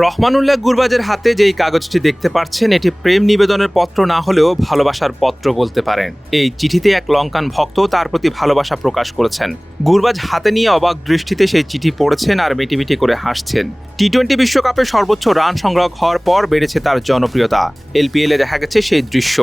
রহমানুল্লাহ গুরবাজের হাতে যেই কাগজটি দেখতে পাচ্ছেন এটি প্রেম নিবেদনের পত্র না হলেও ভালোবাসার পত্র বলতে পারেন। এই চিঠিতে এক লঙ্কান ভক্ত তার প্রতি ভালোবাসা প্রকাশ করেছেন। গুরবাজ হাতে নিয়ে অবাক দৃষ্টিতে সেই চিঠি পড়েছেন আর মিটিমিটি করে হাসছেন। টি টোয়েন্টি বিশ্বকাপে সর্বোচ্চ রান সংগ্রহ হওয়ার পর বেড়েছে তার জনপ্রিয়তা। এলপিএলে দেখা গেছে সেই দৃশ্য।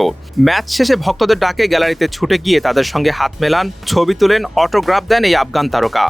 ম্যাচ শেষে ভক্তদের ডাকে গ্যালারিতে ছুটে গিয়ে তাদের সঙ্গে হাত মেলান, ছবি তোলেন, অটোগ্রাফ দেন এই আফগান তারকা।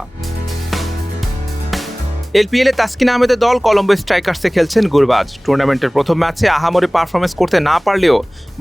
এলপিএলে তাসকিন আহমেদের দল কলম্বো স্ট্রাইকার্সে খেলছেন গুরবাজ। টুর্নামেন্টের প্রথম ম্যাচে আহামরি পারফরমেন্স করতে না পারলেও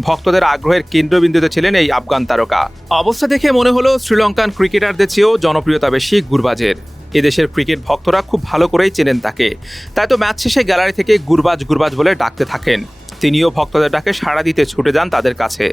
ভক্তদের আগ্রহের কেন্দ্রবিন্দুতে ছিলেন এই আফগান তারকা। অবস্থা দেখে মনে হলো শ্রীলঙ্কান ক্রিকেটারদের চেয়েও জনপ্রিয়তা বেশি গুরবাজের। এদেশের ক্রিকেট ভক্তরা খুব ভালো করেই চেনেন তাকে। তাই তো ম্যাচ শেষে গ্যালারি থেকে গুরবাজ গুরবাজ বলে ডাকতে থাকেন। তিনিও ভক্তদের ডাকে সাড়া দিতে ছুটে যান তাদের কাছে।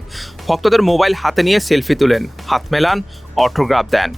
ভক্তদের মোবাইল হাতে নিয়ে সেলফি তুলেন। হাত মেলান, অটোগ্রাফ দেন।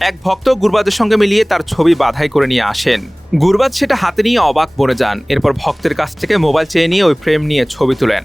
এক ভক্ত গুরবাজের সঙ্গে মিলিয়ে তার ছবি বাধাই করে নিয়ে আসেন। গুরবাজ সেটা হাতে নিয়ে অবাক বনে যান। এরপর ভক্তের কাছ থেকে মোবাইল চেয়ে নিয়ে ওই ফ্রেম নিয়ে ছবি তোলেন।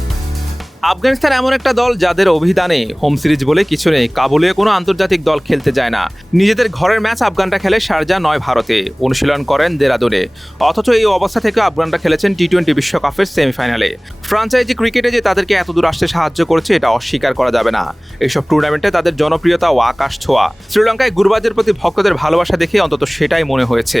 আফগানিস্তান এমন একটা দল যাদের অভিধানে হোম সিরিজ বলে কিছু নেই। কাবুলে কোনো আন্তর্জাতিক দল খেলতে যায় না। নিজেদের ঘরের ম্যাচ আফগানরা খেলে শারজা নয় ভারতে। অনুশীলন করেন দেরাদুনে। অথচ এই অবস্থা থেকে আফগানরা খেলেছেন টি টোয়েন্টি বিশ্বকাপের সেমিফাইনালে। ফ্রাঞ্চাইজি ক্রিকেটে যে তাদেরকে এত দূর আসতে সাহায্য করেছে, এটা অস্বীকার করা যাবে না। এইসব টুর্নামেন্টে তাদের জনপ্রিয়তা ও আকাশ ছোঁয়া। শ্রীলঙ্কায় গুরবাজের প্রতি ভক্তদের ভালোবাসা দেখে অন্তত সেটাই মনে হয়েছে।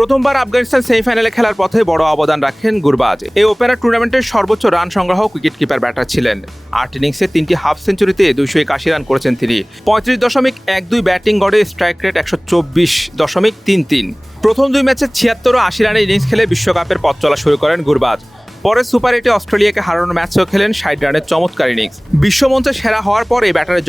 প্রথমবার আফগানিস্তান সেমিফাইনালে খেলার পথে বড় অবদান রাখেন গুরবাজ। এই ওপেনার টুর্নামেন্টের সর্বোচ্চ রান সংগ্রহ উইকেট কিপার ব্যাটার ছিলেন। আট ইনিংসে তিনটি হাফ সেঞ্চুরিতে দুইশো একাশি রান করেছেন তিনি। পঁয়ত্রিশ দশমিক এক দুই ব্যাটিং গড়ে স্ট্রাইক রেট একশো চব্বিশ দশমিক তিন তিন। প্রথম দুই ম্যাচে ছিয়াত্তর ও আশি রানের ইনিংস খেলে বিশ্বকাপের পথ চলা শুরু করেন গুরবাজ। পরে সুপার এইটে অস্ট্রেলিয়াকে হারানোর ম্যাচেও খেলেন ষাট রানের চমৎকার ইনিংস। বিশ্বমঞ্চে সেরা হওয়ার পর এই ব্যাটারের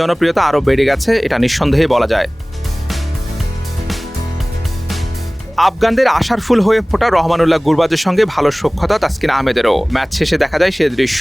জনপ্রিয়তা আরও বেড়ে গেছে, এটা নিঃসন্দেহে বলা যায়। আফগানদের আশার ফুল হয়ে ফোটা রহমানুল্লাহ গুরবাজের সঙ্গে ভালো সক্ষতা তাসকিন আহমেদেরও। ম্যাচ শেষে দেখা যায় সে দৃশ্য।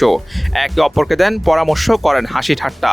একে অপরকে দেন পরামর্শ করেন হাসি ঠাট্টা।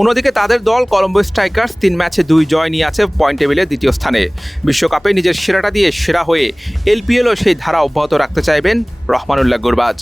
অন্যদিকে তাদের দল কলম্বো স্ট্রাইকার্স তিন ম্যাচে দুই জয় নিয়ে আছে পয়েন্ট টেবিলে দ্বিতীয় স্থানে। বিশ্বকাপে নিজের সেরাটা দিয়ে সেরা হয়ে এলপিএলও সেই ধারা অব্যাহত রাখতে চাইবেন রহমানুল্লাহ গুরবাজ।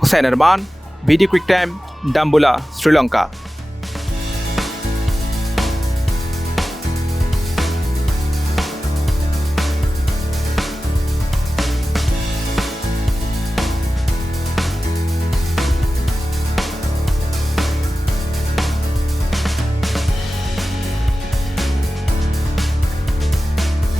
হুসাইন রহমান ভিডি কুইক টাইম, ডাম্বুলা, শ্রীলঙ্কা।